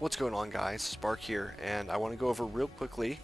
What's going on guys, Spark here, and I want to go over real quickly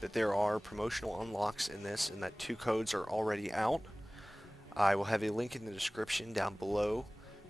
that there are promotional unlocks in this and that two codes are already out. I will have a link in the description down below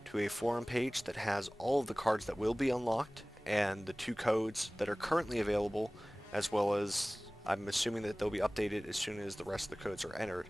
to a forum page that has all of the cards that will be unlocked and the two codes that are currently available as well as I'm assuming that they'll be updated as soon as the rest of the codes are entered.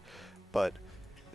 But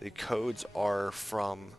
the codes are from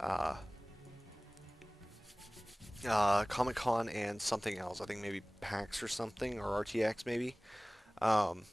uh, uh, Comic Con and something else. I think maybe PAX or something, or RTX maybe. Um,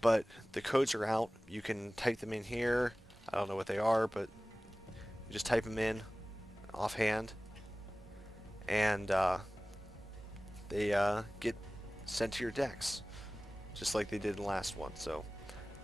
but the codes are out. You can type them in here. I don't know what they are, but you just type them in offhand, and uh, they uh, get sent to your decks, just like they did in the last one. So,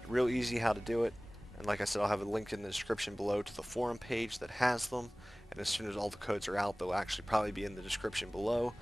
real easy how to do it. And like I said, I'll have a link in the description below to the forum page that has them. And as soon as all the codes are out, they'll actually probably be in the description below.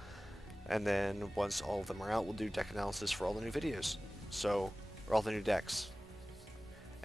And then once all of them are out, we'll do deck analysis for all the new videos. So, or all the new decks.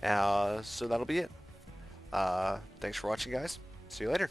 Uh, so that'll be it. Uh, thanks for watching, guys. See you later.